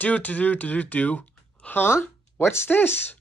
Do do do do do do. Huh? What's this?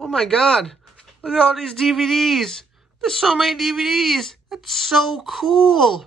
Oh my god. Look at all these DVDs. There's so many DVDs. That's so cool.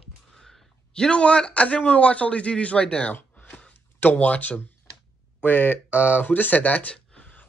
You know what? I think we're gonna watch all these DVDs right now. Don't watch them. Wait, uh, who just said that?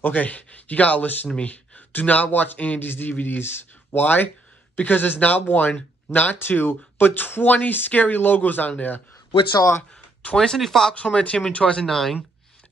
Okay, you gotta listen to me. Do not watch any of these DVDs. Why? Because there's not one, not two, but 20 scary logos on there, which are 20th Fox Home Entertainment 2009,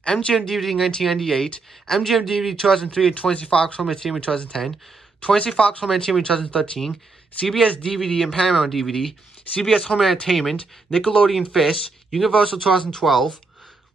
MGM DVD 1998, MGM DVD 2003 and 20th Fox Home Entertainment 2010, 20th Fox Home Entertainment 2013, CBS DVD and Paramount DVD, CBS Home Entertainment, Nickelodeon Fish, Universal 2012,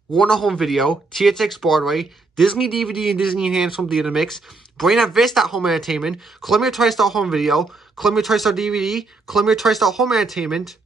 Warner Home Video, THX Broadway, Disney DVD and Disney Enhanced Home Theater Mix, Buena Vista Home Entertainment, Columbia TriStar Home Video, Columbia TriStar DVD, Columbia TriStar Home Entertainment,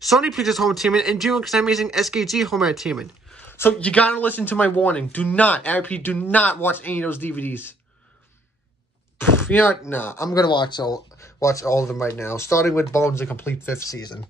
Sony Pictures Home Entertainment, and DreamWorks Animation SKG Home Entertainment. So you gotta listen to my warning. Do not, I repeat, do not watch any of those DVDs. You know what? Nah, I'm gonna watch all watch all of them right now, starting with Bones, the complete fifth season.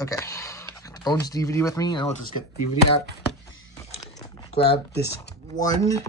Okay, Bones DVD with me. Now let's just get DVD out. Grab this one.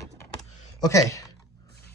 Okay,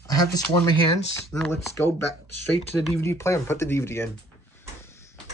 I have this one in my hands. Now let's go back straight to the DVD player and put the DVD in.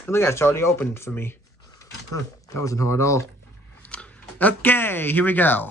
And look, it's already opened for me. Huh, that wasn't hard at all. Okay, here we go.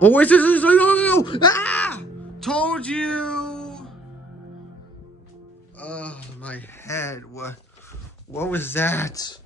Oh, wait, this is, no, no, no, ah! Told you. Oh, my head, what, what was that?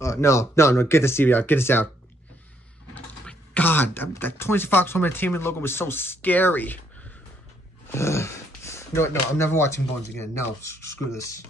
Uh, no, no, no, get this TV out, get this out. my God, that, that 20 Fox Home Entertainment logo was so scary. You know what, no, I'm never watching Bones again. No, screw this.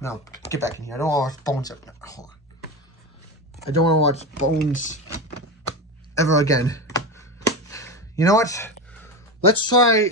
No, get back in here. I don't want to watch Bones. Hold on. I don't want to watch Bones ever again. You know what? Let's try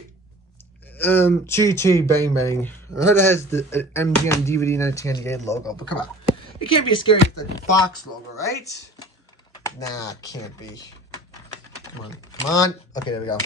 um, Chitty Bang Bang. I heard it has the uh, MGM DVD 1998 logo, but come on. It can't be as scary as the Fox logo, right? Nah, can't be. Come on, come on. Okay, there we go.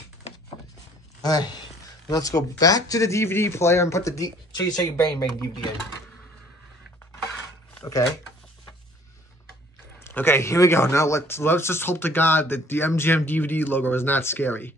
All right, let's go back to the DVD player and put the D Chitty Chitty Bang Bang DVD in. Okay. Okay, here we go. Now let's let's just hope to God that the MGM DVD logo is not scary.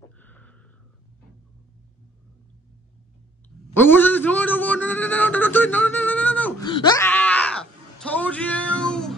What was it? No, no, no, no, no, no, no, no, no, no, no, no, no, Ah! Told you.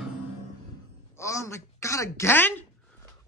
Oh my God, again?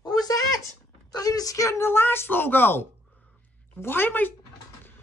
What was that? Doesn't even scare than the last logo. Why am I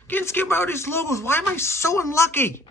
getting skip about these logos? Why am I so unlucky?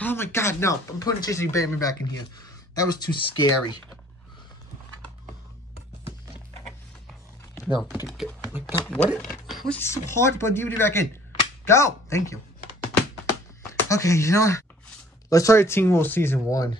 Oh my God, no. I'm putting Chitty Bang Bang back in here. That was too scary. No, get, get, my God, what? Is it so hard to put DVD back in? Go! Thank you. Okay, you know what? Let's try Teen Wolf Season 1.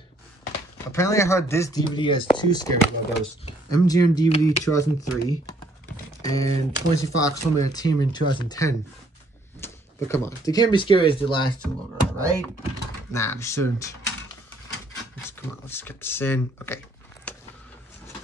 Apparently I heard this DVD has two scary logos. MGM DVD 2003 and 20 Fox Home Entertainment 2010. But come on, they can't be scary as the last two logos, right? Nah, they shouldn't. Let's come on, let's get this in. Okay.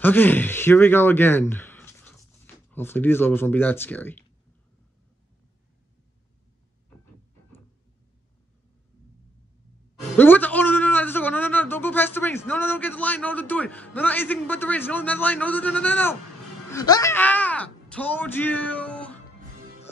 Okay, here we go again. Hopefully these logos won't be that scary. Wait, what the? Oh, no, no, no, no, this no, no, no, don't go past the rings. No, no, don't get the line. No, don't do it. No, not anything but the rings. No, not the line. No, no, no, no, no, no. Ah! Told you.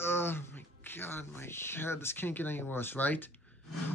My God, my head. This can't get any worse, right?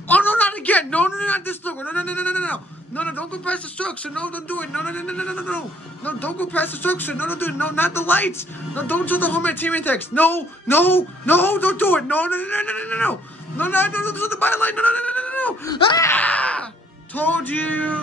Oh, no, not again. No, no, no, not this logo. No, no, no, no, no, no, no. No, no, don't go past the structure. No, don't do it. No, no, no, no, no, no, no, no. No, don't go past the structure. No, don't do it. No, not the lights. No, don't do the home entertainment text. No, no, no, don't do it. No, no, no, no, no, no, no, no. No, no, no, no, no, the byline. No, no, no, no, no, no, no. Ah! Told you.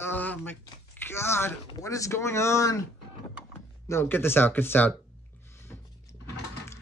Oh, my God. What is going on? No, get this out. Get this out.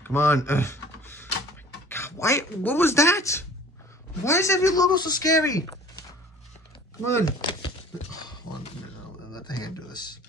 Come on. God, why? What was that? Why is every logo so scary? Come on. Let the hand do this.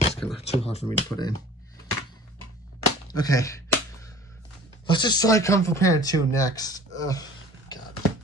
It's kind of too hard for me to put in. Okay. Let's just try Kung Fu Panda 2 next. Ugh, God.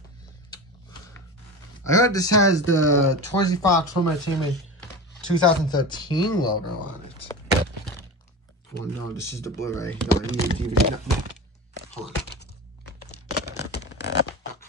I heard this has the 20 Fox Home Entertainment 2013 logo on it. Oh no, this is the Blu-ray. No, I need a DVD. No. Hold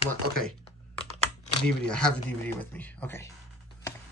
on. Okay. DVD, I have the DVD with me. Okay.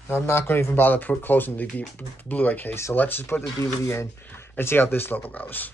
Now, I'm not going to even bother put closing the Blu-ray case, so let's just put the DVD in and see how this logo goes.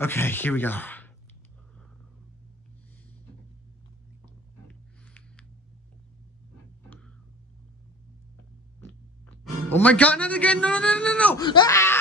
Okay, here we go. Oh my god, not again! No, no, no, no, no! Ah!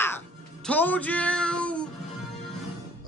Told you!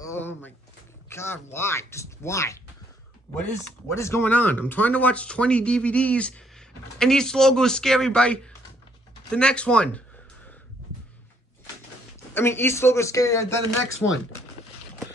Oh my god, why? Just why? What is what is going on? I'm trying to watch 20 DVDs and each logo is scary by the next one. I mean, each logo is scarier than the next one.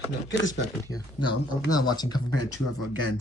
No, get this back in here. No, I'm, I'm not watching Kung Fu Panda 2 ever again.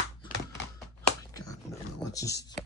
Oh my god, no, no, let's just...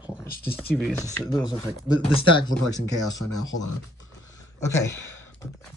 Hold on, just TV. Just, it looks like, the, the stack looks like some chaos right now. Hold on. Okay.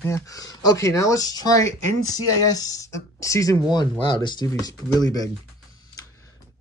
Yeah. Okay, now let's try NCIS uh, Season 1. Wow, this TV is really big.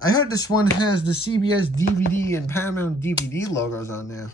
I heard this one has the CBS DVD and Paramount DVD logos on there.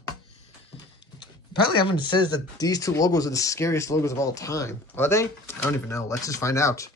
Apparently, everyone says that these two logos are the scariest logos of all time. Are they? I don't even know. Let's just find out.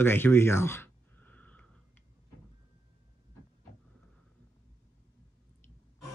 Okay, here we go.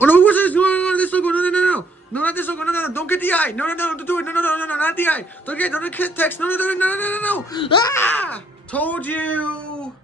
Oh no, what's this? No, no, no, this logo. No, no, no, no. No, not this logo. No, no, no. Don't get the eye. No, no, no, don't do it. No, no, no, no, no, not the eye. Don't get, don't get text. No, no, no, no, no, no, no. Ah! Told you.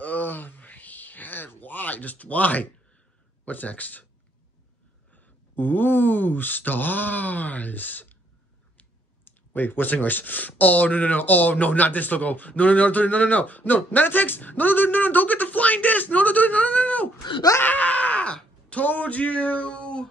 Oh, my head. Why? Just why? What's next? Ooh, stars. Wait, what's English? Oh, no, no, no. Oh, no, not this logo. No, no, no, no, no, no, no. No, not a text. No, no, no, no, no. Don't get the flying disc. No, no, no, no, no, no. Ah! Told you.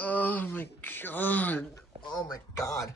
Oh, my God. Oh, my God.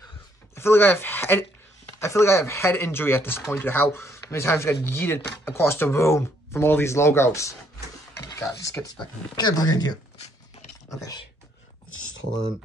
I feel like I have head... I feel like I have head injury at this point to how many times I got yeeted across the room from all these logos. God, just get this back in. Get back in here. Okay. Just hold on.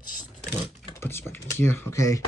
Just, come on. Put this back in here. Okay.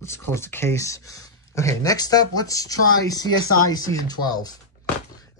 Let's close the case. Okay, next up, let's try CSI Season 12.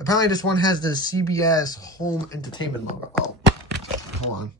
Apparently this one has the CBS Home Entertainment logo. Oh, hold on.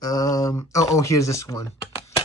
Um, oh, oh, here's this one.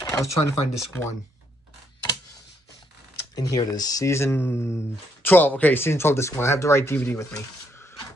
I was trying to find this one. And here it is. Season 12. Okay, season 12, this one. I have the right DVD with me.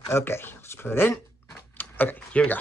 Okay, let's put it in. Okay, here we go.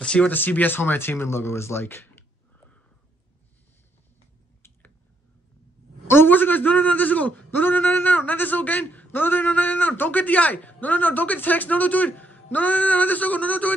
Let's see what the CBS Home Entertainment logo is like. Oh, what's it guys? No, no, no, this is go. No, no, no, no, no, no, not this again. No, no, no, no, no, no, don't get the eye. No, no, no, don't get the text. No, no, do it. No, no, no, no, not this go. No, no, do it.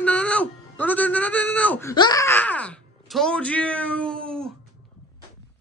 No, no, no. No, no. No, no. Ah! Told you.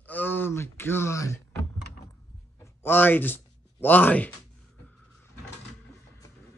Oh my god. Why? Just why?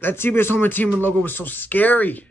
That CBS Home Entertainment logo was so scary.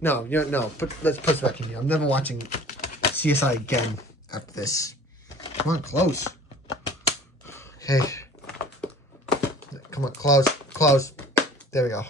No, you know, no. Put, let's put this back in here. I'm never watching CSI again after this. Come on, close. Okay. Come on, close, close. There we go.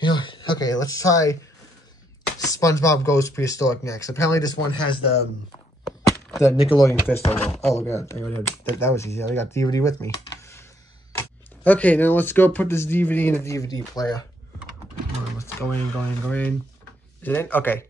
You know, okay, let's try SpongeBob Goes Prehistoric next. Apparently this one has the... Um, the Nickelodeon Fish logo. Oh, look at that. that. That was easy. I got DVD with me. Okay, now let's go put this DVD in a DVD player. On, let's go in, go in, go in. Is it in? Okay.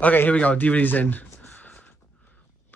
Okay, here we go. DVD's in.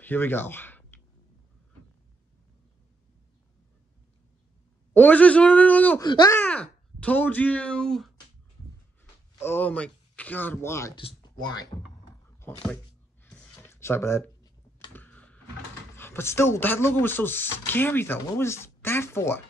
Here we go. Oh, is this? No, no, no, no. Ah! Told you. Oh my god, why? Just why? Oh, wait. Sorry about that. But still, that logo was so scary though. What was that for?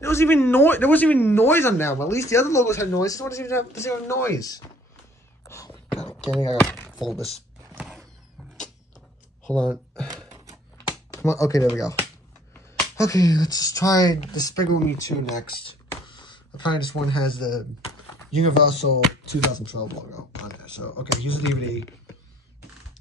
There was even noise. There wasn't even noise on that. them. At least the other logos had noise. This one doesn't even have, doesn't have noise. Oh my god! I can't. I gotta fold this. Hold on. Come on. Okay, there we go. Okay, let's just try Despicable Me 2 next. Apparently this one has the Universal 2012 logo on there. So, okay, here's the DVD.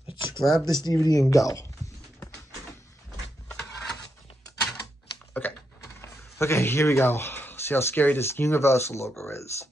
Let's grab this DVD and go. Okay. Okay, here we go. See how scary this Universal logo is.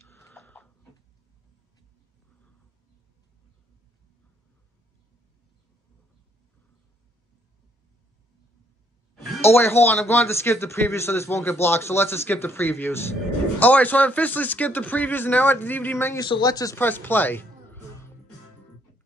Oh wait, hold on. I'm going to skip the previews so this won't get blocked. So let's just skip the previews. Oh, Alright, so I officially skipped the previews and now at the DVD menu, so let's just press play.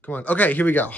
Come on. Okay, here we go.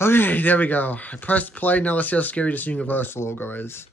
Okay, there we go. I pressed play. Now let's see how scary this Universal logo is.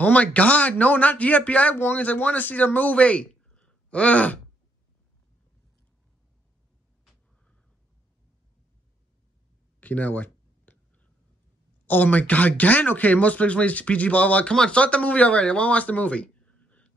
Oh my god, no, not the FBI warnings. I want to see the movie. Ugh. Okay, what? Oh my god, again? Okay, most places PG, blah, blah. Come on, start the movie already. I want to watch the movie.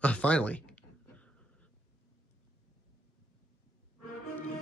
Oh, finally.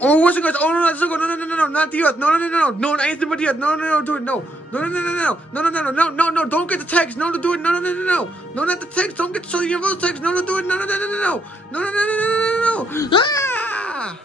Oh, what's it going? Oh, no, no, no, no, no, no, no, not the earth. No, no, no, no, no, no, anything but the earth. No, no, no, do it. No, no, no, no, no, no, no, no, no, no, no, no, don't get the text. No, no, do it. No, no, no, no, no, no, not the text. Don't get so you have text. No, no, do it. No, no, no, no, no, no, no, no, no, no, no, no, no. Ah!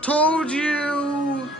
Told you.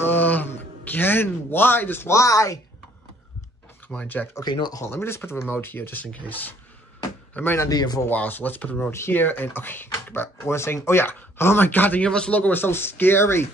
Um, again, why? Just why? Come on, Jack. Okay, no, hold on. Let me just put the remote here just in case. I might not need it for a while, so let's put the remote here. And okay, what was I saying? Oh yeah. Oh my god, the Universal logo was so scary.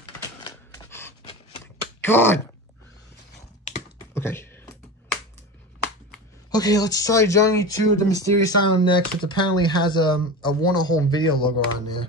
God. Okay. Okay, let's try Journey 2 the Mysterious Island next, which apparently has um, a Warner Home Video logo on there.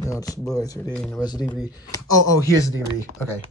No, it's Blu-ray 3D and where's the DVD? Oh, oh, here's the DVD. Okay.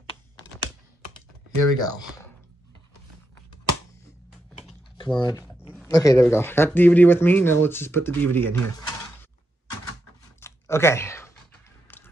Here we go. Come on. Okay, there we go. Got the DVD with me. Now let's just put the DVD in here. Okay.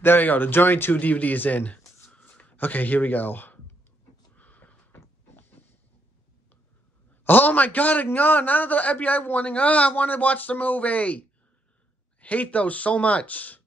There we go. The Journey 2 DVD is in. Okay, here we go. Oh my god, no, none of the FBI warning. Oh, I want to watch the movie. Hate those so much.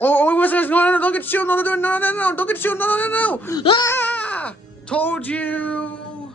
Oh, oh, what's this? No, no, no, don't get shielded. No, no, no, no, no, no, don't get shielded. No, no, no, no. Ah! Told you.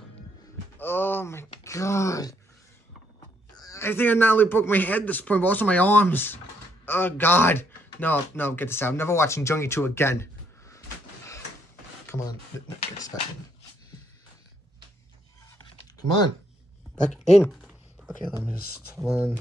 Oh, my God. I think I not only broke my head this point, but also my arms. Oh, God. No, no, get this out. I'm never watching Journey 2 again. Come on. Get this back in. Come on. Back in. Okay, let me just one.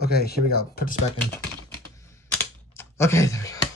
Okay, here we go. Put this back in. Okay, there we go.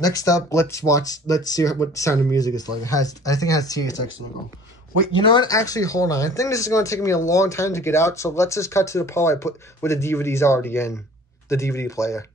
Next up, let's watch, let's see what Sound of Music is like. It has, I think it has THX logo. Wait, you know what? Actually, hold on. I think this is going to take me a long time to get out, so let's just cut to the part I put with the DVDs already in the DVD player.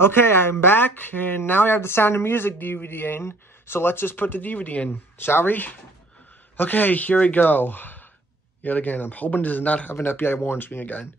Okay, I'm back, and now I have the Sound of Music DVD in, so let's just put the DVD in, shall we? Okay, here we go. Yet again, I'm hoping this does not have an FBI warning screen again.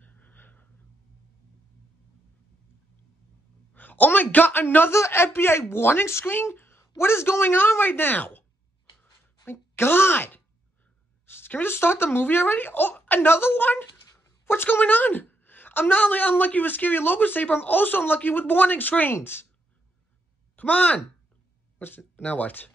Oh my god, another FBI warning screen? What is going on right now? My god. Can we just start the movie already? Oh, another one? What's going on? I'm not only unlucky with scary logo saber, I'm also unlucky with warning screens. Come on. What's? Now what?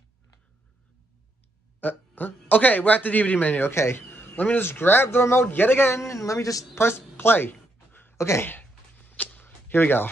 Uh, huh? Okay, we're at the DVD menu. Okay. Let me just grab the remote yet again and let me just press play. Okay. Here we go.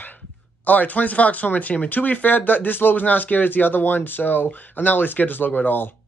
All right, 20 Fox Home Team. And to be fair, th this logo is not as scary as the other one, so I'm not really scared of this logo at all.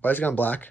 Why is it gone black?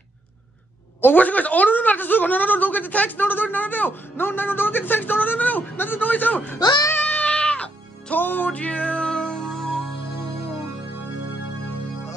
Oh, where's it going? Oh, no, no, not this logo. No, no, no, don't get the text. No, no, no, no, no, no, no, no, don't get the text. No, no, no, no, no, not the noise. No. Ah! Told you.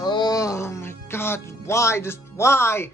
Oh, my God. Why? Just why?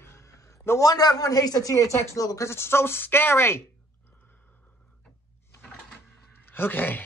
No wonder everyone hates the THX logo because it's so scary. Okay.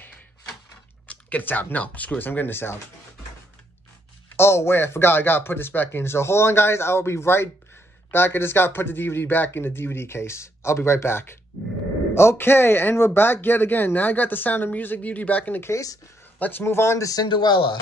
Get this out. No, screw this. I'm getting this out. Oh, wait. I forgot. I got to put this back in. So hold on, guys. I will be right back. I just got to put the DVD back in the DVD case. I'll be right back. Okay, and we're back yet again. Now I got the Sound of Music DVD back in the case. Let's move on to Cinderella.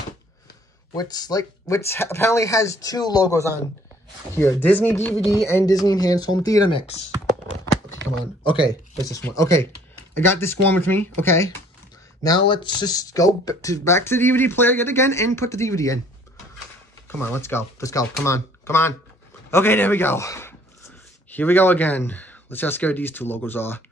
Which, like, which apparently has two logos on here, Disney DVD and Disney Enhanced Home Theater Mix. Okay, come on. Okay, what's this one? Okay, I got this one with me. Okay, now let's just go to, back to the DVD player yet again and put the DVD in. Come on, let's go. Let's go. Come on. Come on. Okay, there we go. Here we go again. Let's see how these two logos are.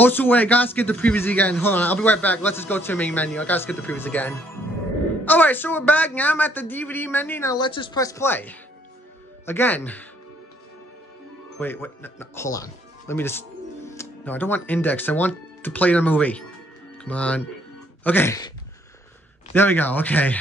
Also, wait, I gotta skip the previews again. Hold on, I'll be right back. Let's just go to the main menu. I gotta skip the previews again. Alright, so we're back. Now I'm at the DVD menu. Now let's just press play. Again. Wait, wait, no, no, hold on. Let me just... No, I don't want index. I want to play the movie. Come on. Okay. There we go. Okay.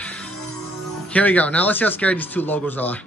Here we go. Now let's see how scary these two logos are.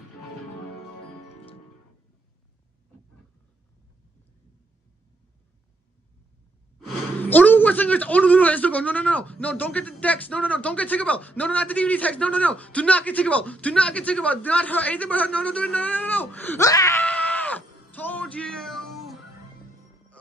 No, no, don't get the text. No, no, no, don't get Tinkerbell. No, no, not the DVD text. No, no, no, do not get Tinkerbell. Do not get Tinkerbell. Do not hurt anything but her. No, no, no, no, no, no. Ah! Told you.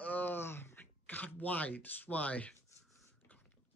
Oh my God, why? Just why?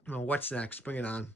Come what's next? Bring it on.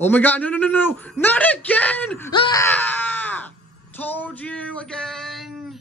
Oh my God, no, no, no, no, not again! Ah! Told you again.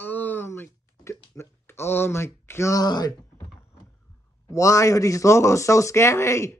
Oh my God. Oh my God. Why are these logos so scary?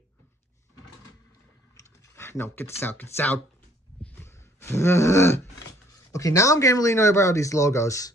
No, get this out, get this out. okay, now I'm getting really annoyed about these logos.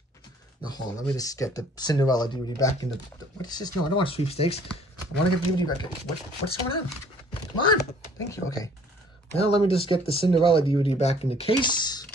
No, hold on, let me just get the Cinderella DVD back in the... What is this? No, I don't want sweepstakes. I want to get the DVD back. What, what's going on? Come on. Thank you. Okay. Now let me just get the Cinderella DVD back in the case.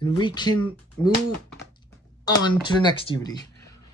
And we can move on to the next DVD.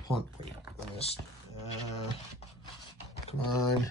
Hold on. Wait, let me just, come on.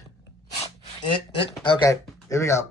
Eh, eh, okay. Here we go.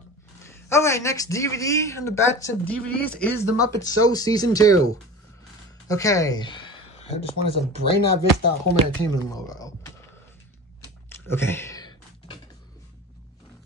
All right, next DVD on the batch of DVDs is The Muppet Show Season 2. Okay. I just wanted some Buena Vista Home Entertainment logo. Okay.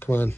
Come on.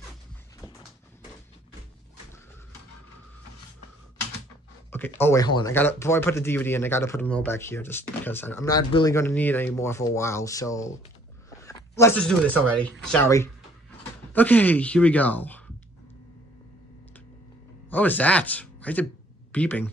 Okay. Oh, wait, hold on. I gotta, before I put the DVD in, I gotta put the remote back here just because I'm not really gonna need it anymore for a while. So let's just do this already, shall we? Okay, here we go. What was that? Why is it beeping?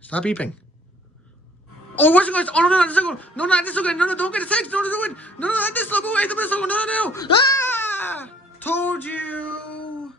Stop beeping. Oh, what's going on? Oh, no, no, this logo. No, not this logo. No, no, don't get the text. No, no, do it. No, no, not this logo. Wait, this logo. No, no, no. Ah! Told you.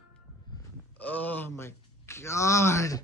Oh, my God.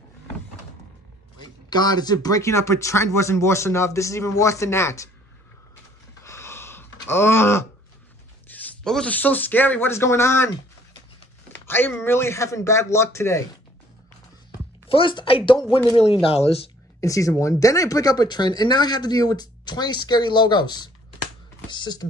God, is it breaking up a trend wasn't worse enough? This is even worse than that. Ugh. Logos are so scary. What is going on? I am really having bad luck today. First, I don't win the million dollars in season one. Then I pick up a trend, and now I have to deal with 20 scary logos. It's just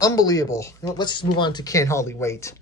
unbelievable. You know, let's just move on to Can't Hardly Wait.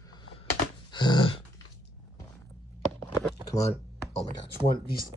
Come on. Oh my gosh. One these.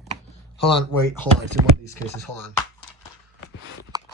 Hold on. Wait. Hold on. It's in one of these cases. Hold on.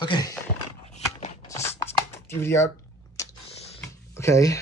Okay. Just DVD out. Okay.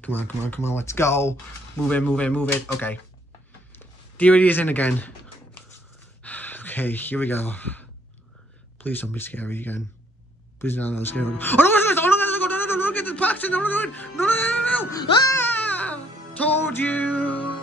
Come on. Come on. Come on. Let's go. Move it. Move it. Move it. Okay. DVD is in again. Okay, here we go. Please don't be scary again. Please don't be scary. Oh no, oh no, oh no, no, no, no, no, no, no, get the box no, no, no, no, no, no, no, no, ah! Told you.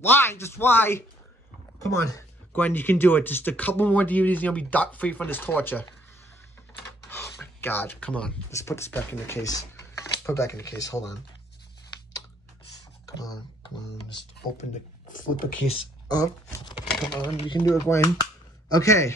Why? Just why? Come on, Gwen, you can do it. Just a couple more DVDs and you'll be dot free from this torture. Oh my God, come on. Let's put this back in the case. Put it back in the case, hold on. Come on, come on, just open the, flip the case up. Come on, you can do it, Gwen. Okay.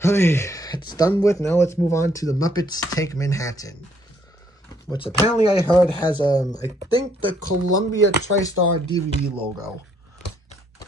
Hey, it's done with. Now let's move on to the Muppets Take Manhattan. Which apparently I heard has, um, I think the Columbia TriStar DVD logo.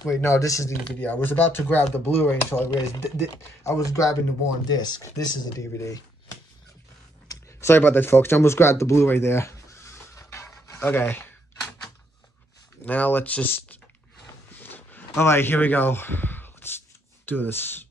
Wait, no, this is the DVD. I was about to grab the Blu-ray until I realized I was grabbing the wrong disc. This is a DVD. Sorry about that, folks. I almost grabbed the Blu-ray there. Okay. Now let's just... Alright, here we go. Let's do this.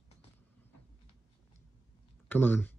Come on.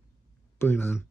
Bring it on.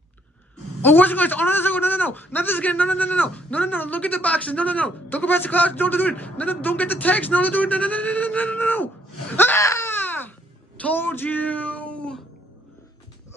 Oh, what's going on? Oh, no, no, no, no, not this again. No, no, no, no, no, no, no, no. Look at the boxes. No, no, no. Don't go past the cards. Don't do it. No, no, don't get the text. No, no, it. No, no, no, no, no, no, no, no. Ah! Told you.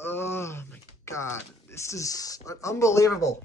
Oh my God, this is unbelievable.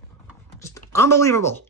Just unbelievable.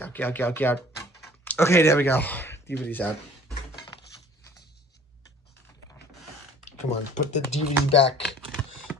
Out, get out, get out. Okay, there we go. DVD's out. Come on, put the DVD back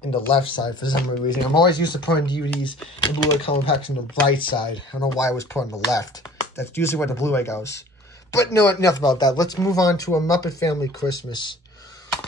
in the left side for some reason. I'm always used to putting DVDs and Blu-ray color packs in the right side. I don't know why I was put on the left. That's usually where the Blu-ray goes. But no, enough about that. Let's move on to a Muppet Family Christmas,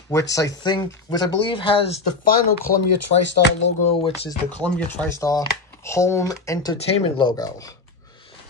which I think, which I believe has the final Columbia TriStar logo, which is the Columbia TriStar Home Entertainment logo.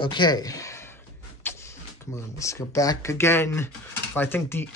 Okay. Come on, let's go back again I think the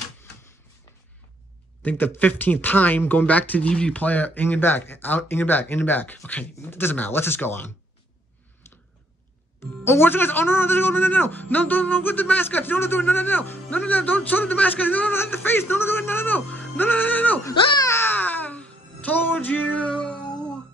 I think the 15th time going back to the DVD player, in and back, out, in and back, in and back. Okay, it doesn't matter. Let's just go on. Oh, what's going on? Oh, no, no, no, no, no, no, no, no, no, with the mascots. No, no, it. No, no, no, no, no, no, don't show the mascots. No, no, no, in the face. No, no. No, no, no, no, no, no, no, no. Ah! Told you.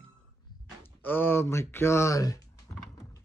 Oh my god.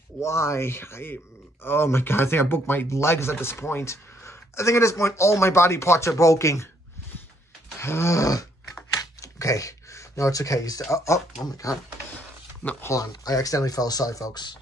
Why? I. Oh my god. I think I broke my legs at this point. I think at this point all my body parts are broken. okay. No, it's okay. He's, oh, oh, oh my god. No, hold on. I accidentally fell. Sorry, folks.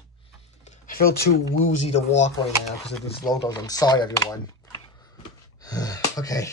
I feel too woozy to walk right now because of these logos. I'm sorry, everyone. okay.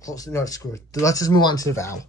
Close. No, screw it. Let's just move on to the Vow,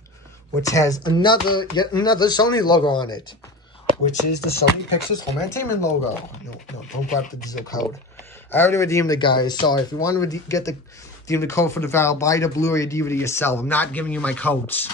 which has another, yet another Sony logo on it, which is the Sony Pictures Home Entertainment logo. No, no, don't grab the digital code. I already redeemed it, guys. So if you want to get the redeem the code for the Vow, buy the Blu-ray DVD yourself. I'm not giving you my codes.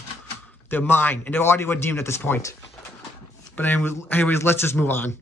They're mine, and they're already redeemed at this point. But anyways, anyways let's just move on.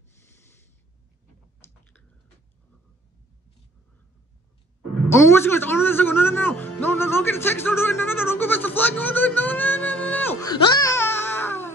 Oh, what's going on? Oh, no, no, no, no, no, no, no, don't get a text. Do it. No, no, no, don't go past the flag. No. No, no, no, no, no, no. Ah!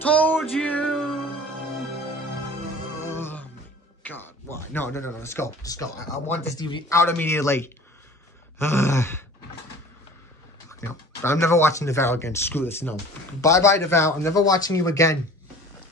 Told you. Oh, my God. Why? No, no, no, no. Let's go. Let's go. I, I want this DVD out immediately. No, I'm never watching The Vow again. Screw this. No. Bye-bye, The Vow. I'm never watching you again.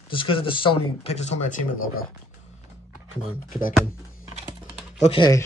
Just because of the Sony Pictures Home Entertainment logo. Come on. Get back in. Okay.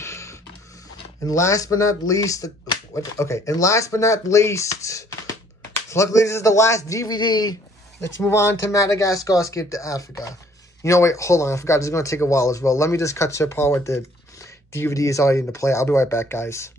And last but not least, okay, and last but not least, luckily this is the last DVD. Let's move on to Madagascar, Escape 2 Africa. You know, wait, hold on, I forgot, this is going to take a while as well. Let me just cut to a part with the DVD is in the play. I'll be right back, guys.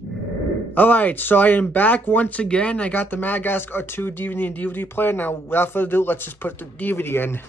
Alright, so I am back once again. I got the Madagascar 2 DVD and DVD player. Now, without further ado, let's just put the DVD in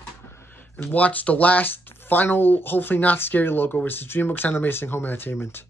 and watch the last, final, hopefully not scary logo, which is DreamWorks Animation Home Entertainment.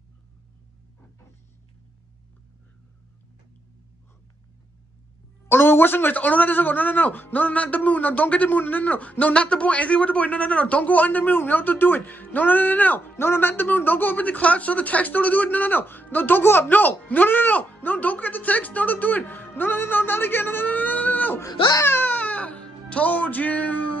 Oh no, it wasn't going. Oh no, that doesn't go. No, no, no, no, no, not the moon. No, don't get the moon. No, no, no, no, not the boy. Anything with the boy. No, no, no, no, don't go on the moon. No, don't do it. No, no, no, no, no, no, no, not the moon. Don't go up in the clouds. So the text. Don't do it. No, no, no, no, don't go up. No, no, no, no, no, no, don't get the text. No, don't do it. No, no, no, no, not again. No, no, no, no, no, no. Ah! Told you.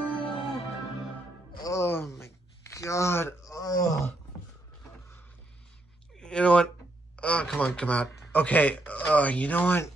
Oh my god. Oh. You know what? Oh, come on, come out. Okay. Oh, you know what?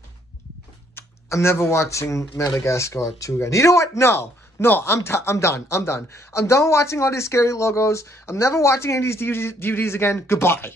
I'm never watching Madagascar 2 again. You know what? No. No, I'm I'm done. I'm done. I'm done watching all these scary logos. I'm never watching any of these DVDs again. Goodbye.